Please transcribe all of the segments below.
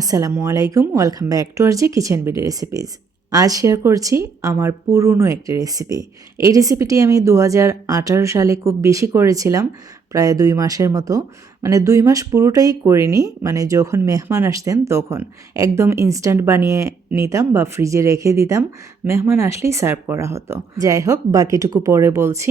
আসসালামু আলাইকুম, welcome back to R G kitchen BD recipes. আজ শেয়ার করছি আমার পুরনো একটি রেসিপি। এই রেসিপিটি আমি দু হাজার আঠারো সালে খুব বেশি করেছিলাম, প্রায় দুই মাসের মতো। মানে দুই মাস পুরোটাই করিনি মানে যখন মেহমান আসতেন তখন। একদম ইনস্ট্যান্ট বানিয়ে নিতাম বা ফ্রিজে রেখে দিতাম, মেহমান আসলেই সার্ভ করা হতো। যাই হোক, বাকিটুকু পরে বলছি।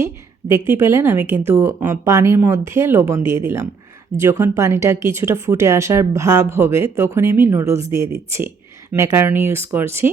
দেখতে পেলেন আমি কিন্তু পানির মধ্যে লবণ দিয়ে দিলাম। যখন পানিটা কিছুটা ফুটে আসার ভাব হবে, তখনই আমি নুডলস দিয়ে দিচ্ছি। ম্যাকারনি ইউজ করছি,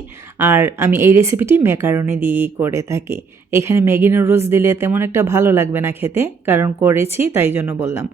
আর আমি এই রেসিপিটি ম্যাকারনি দিয়েই করে থাকি। এখানে ম্যাগি নুডলস দিলে তেমন একটা ভালো লাগবে না খেতে, কারণ করেছি, তাই জন্য বললাম।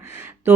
তো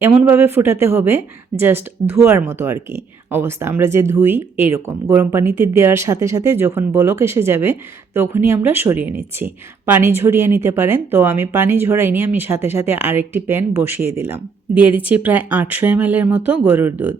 এমনভাবে ফুটাতে হবে জাস্ট ধোয়ার মতো আর কি। অবস্থা, আমরা যে ধুই এইরকম। গরম পানিতে দেওয়ার সাথে সাথে যখন বলক এসে যাবে, তখনই আমরা সরিয়ে নিচ্ছি। পানি ঝরিয়ে নিতে পারেন, তো আমি পানি ঝরাইনি, আমি সাথে সাথে আরেকটি প্যান বসিয়ে দিলাম। দিয়ে দিচ্ছি প্রায় আটশো এম এর মতো গরুর দুধ।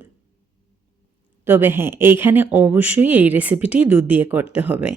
তবে হ্যাঁ এইখানে অবশ্যই এই রেসিপিটি দুধ দিয়ে করতে হবে।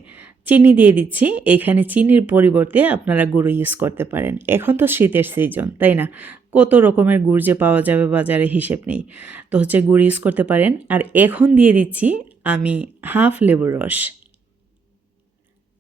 চিনি দিয়ে দিচ্ছি, এখানে চিনির পরিবর্তে আপনারা গুঁড়ো ইউজ করতে পারেন। এখন তো শীতের সিজন তাই না? কত রকমের গুড় যে পাওয়া যাবে বাজারে হিসেব নেই। তো হচ্ছে গুড় ইউজ করতে পারেন। আর এখন দিয়ে দিচ্ছি আমি হাফ লেবুর রস।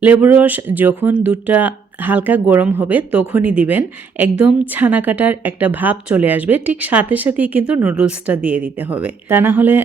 লেবুর রস যখন দুধটা হালকা গরম হবে তখনই দিবেন। একদম ছানা কাটার একটা ভাব চলে আসবে, ঠিক সাথে সাথেই কিন্তু নুডলসটা দিয়ে দিতে হবে। তা না হলে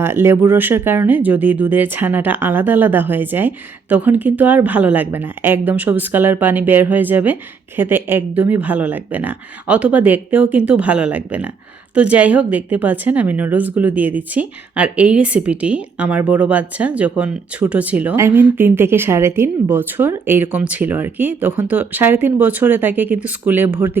লেবুর রসের কারণে যদি দুধের ছানাটা আলাদা আলাদা হয়ে যায়, তখন কিন্তু আর ভালো লাগবে না। একদম সবুজ কালার পানি বের হয়ে যাবে, খেতে একদমই ভালো লাগবে না, অথবা দেখতেও কিন্তু ভালো লাগবে না। তো যাই হোক, দেখতে পাচ্ছেন আমি নুডলসগুলো দিয়ে দিচ্ছি। আর এই রেসিপিটি আমার বড় বাচ্চা যখন ছোট ছিল, আই মিন তিন থেকে সাড়ে তিন বছর, এইরকম ছিল আর কি, তখন তো সাড়ে তিন বছরে তাকে কিন্তু স্কুলে ভর্তি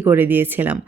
করে দিয়েছিলাম।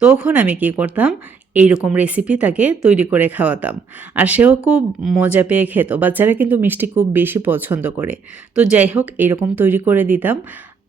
তখন আমি কি করতাম? এইরকম রেসিপি তাকে তৈরি করে খাওয়াতাম। আর সেও খুব মজা পেয়ে খেত। বাচ্চারা কিন্তু মিষ্টি খুব বেশি পছন্দ করে। তো যাই হোক এরকম তৈরি করে দিতাম।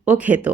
ও খেত।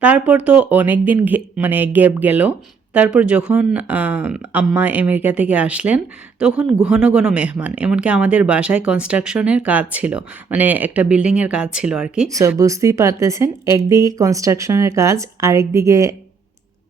তারপর তো অনেক দিন মানে গ্যাপ গেল। তারপর যখন আম, আম্মা আমেরিকা থেকে আসলেন তখন ঘন ঘন মেহমান এমনকি আমাদের বাসায় কনস্ট্রাকশনের কাজ ছিল মানে একটা বিল্ডিংয়ের কাজ ছিল আর কি। সো বুঝতেই পারতেছেন একদিকে কনস্ট্রাকশনের কাজ আরেকদিকে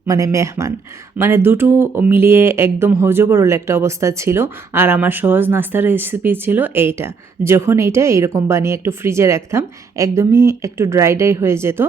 মানে মেহমান। মানে দুটো মিলিয়ে একদম হজবরল একটা অবস্থা ছিল, আর আমার সহজ নাস্তার রেসিপি ছিল এইটা। যখন এইটা এরকম বানিয়ে একটু ফ্রিজে রাখতাম, একদমই একটু ড্রাই ড্রাই হয়ে যেত,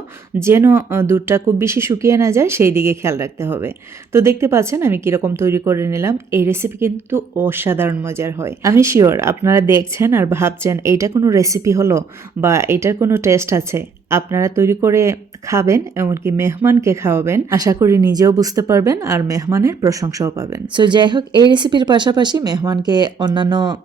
যেন দুধটা খুব বেশি শুকিয়ে না যায়, সেই দিকে খেয়াল রাখতে হবে। তো দেখতে পাচ্ছেন আমি কীরকম তৈরি করে নিলাম। এই রেসিপি কিন্তু অসাধারণ মজার হয়। আমি শিওর আপনারা দেখছেন আর ভাবছেন, এইটা কোনো রেসিপি হলো? বা এটার কোনো টেস্ট আছে? আপনারা তৈরি করে খাবেন, এমনকি মেহমানকে খাওয়াবেন। আশা করি নিজেও বুঝতে পারবেন আর মেহমানের প্রশংসাও পাবেন। সো যাই হোক, এই রেসিপির পাশাপাশি মেহমানকে অন্যান্য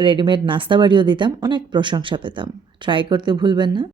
রেডিমেড নাস্তা বাড়িও দিতাম, অনেক প্রশংসা পেতাম। ট্রাই করতে ভুলবেন না।